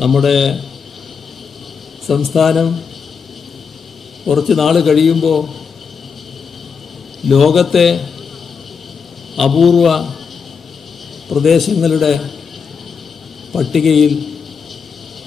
നമ്മുടെ സംസ്ഥാനം കുറച്ച് നാൾ കഴിയുമ്പോൾ ലോകത്തെ അപൂർവ പ്രദേശങ്ങളുടെ പട്ടികയിൽ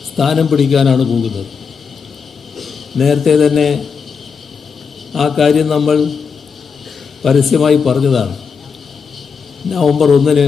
സ്ഥാനം പിടിക്കാനാണ് പോകുന്നത്. നേരത്തെ തന്നെ ആ കാര്യം നമ്മൾ പരസ്യമായി പറഞ്ഞതാണ്. നവംബർ ഒന്നിന്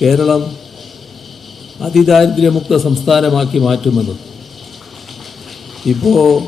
കേരളം അതിദാരിദ്ര്യമുക്ത സംസ്ഥാനമാക്കി മാറ്റുമെന്ന്. ഇപ്പോൾ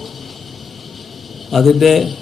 അതിന്റെ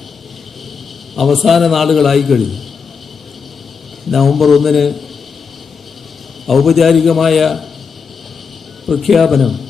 അവസാന നാളുകളായി കഴിഞ്ഞു. നവംബർ ഒന്നിന് ഔപചാരികമായ പ്രഖ്യാപനം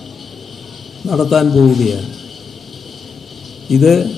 നടത്താൻ പോവുകയാണ്. ഇത്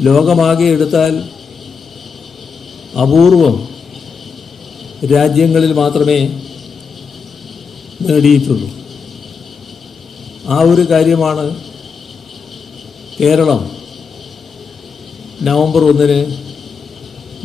ലോകമാകെ എടുത്താൽ അപൂർവം രാജ്യങ്ങളിൽ മാത്രമേ നേടിയിട്ടുള്ളൂ. ആ ഒരു കാര്യമാണ് കേരളം നവംബർ ഒന്നിന്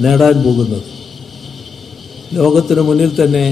നേടാൻ പോകുന്നത്. ലോകത്തിനു മുന്നിൽ തന്നെ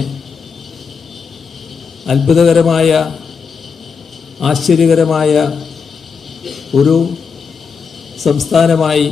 അത്ഭുതകരമായ ആശ്ചര്യകരമായ ഒരു സംസ്ഥാനമായി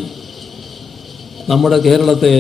നമ്മുടെ കേരളത്തെ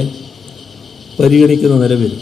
പരിഗണിക്കുന്ന നിലവിൽ.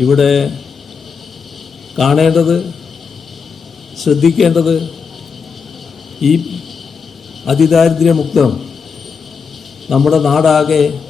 ഇവിടെ കാണേണ്ടത് ശ്രദ്ധിക്കേണ്ടത് ഈ അതിദാരിദ്ര്യമുക്തം നമ്മുടെ നാടാകെ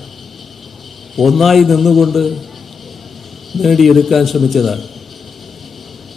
ഒന്നായി നിന്നുകൊണ്ട് നേടിയെടുക്കാൻ ശ്രമിച്ചതാണ്.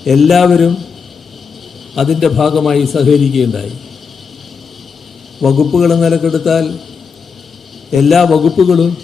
എല്ലാവരും അതിന്റെ ഭാഗമായി സഹകരിക്കുകയുണ്ടായി. വകുപ്പുകൾ നിലക്കെടുത്താൽ എല്ലാ വകുപ്പുകളും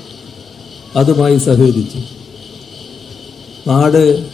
അതുമായി സഹകരിച്ചു. നാട്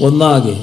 ഒന്നാകെ